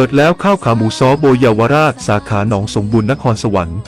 ปิดแล้วข้าวขาหมูซอโบเยาวราชสาขาหนองสมบูรณ์นครสวรรค์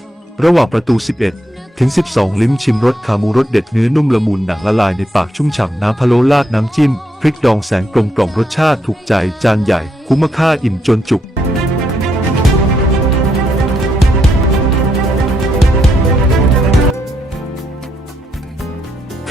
ระหว่างประตู 11 ถึง 12 ลิ้มชิมรสขาหมูรสเด็ดเนื้อนุ่มละมุนหนังละลายในปากชุ่มฉ่ำน้ำพะโล้ราดน้ำจิ้ม พริกดองแสงกลมกล่อมรสชาติถูกใจจานใหญ่ คุ้มค่าอิ่มจนจุก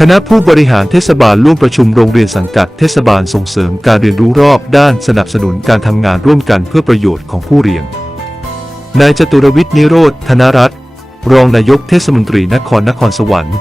คณะผู้บริหารเทศบาลร่วมประชุมโรงเรียนสังกัดเทศบาลส่งเสริมการเรียนรู้รอบด้านสนับสนุนการทำงานร่วมกันเพื่อประโยชน์ของผู้เรียน นายจตุรวิทย์นิโรธธนรัตน์รองนายกเทศมนตรีนครนครสวรรค์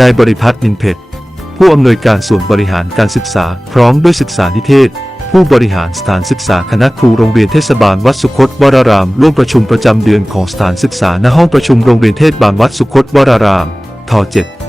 นายบริพัตรนินเพชรผู้อำนวยการส่วนบริหารการศึกษา พร้อมด้วยศึกษานิเทศ ผู้บริหารสถานศึกษาคณะครูโรงเรียนเทศบาลวัดสุคตวราราม ร่วมประชุมประจำเดือนของสถานศึกษาณห้องประชุมโรงเรียนเทศบาลวัดสุคตวรารามท .7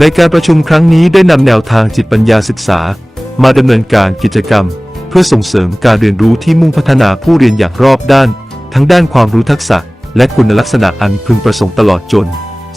ในการประชุมครั้งนี้ได้นำแนวทางจิตปัญญาศึกษา มาดำเนินการกิจกรรม เพื่อส่งเสริมการเรียนรู้ที่มุ่งพัฒนาผู้เรียนอย่างรอบด้าน ทั้งด้านความรู้ทักษะ และคุณลักษณะอันพึงประสงค์ตลอดจน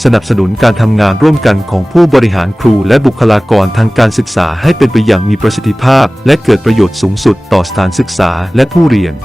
สนับสนุนการทำงานร่วมกันของผู้บริหารครูและบุคลากรทางการศึกษาให้เป็นไปอย่างมีประสิทธิภาพ และเกิดประโยชน์สูงสุดต่อสถานศึกษาและผู้เรียน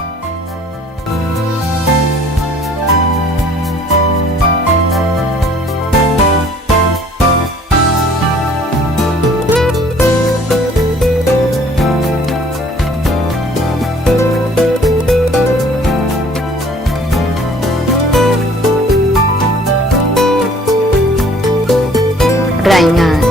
รายงาน